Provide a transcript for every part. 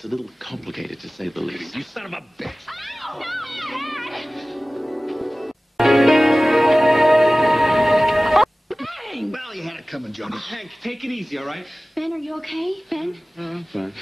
It's a little complicated, to say the least. You son of a bitch! Oh, Bang! Well, you had it coming, Johnny. Hank, take it easy, all right? Ben, are you okay? Ben? Uh, fine.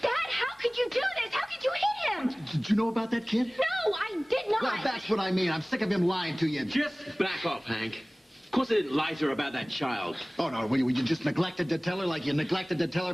Dad, how could you do this? How could you hit him? Did you know about that kid? No, I did not. Well, that's what I mean. I'm sick of him lying to you. Just back off, Hank. Of course I didn't lie to her about that child. Oh, no, well, you just neglected to tell her like you neglected to tell her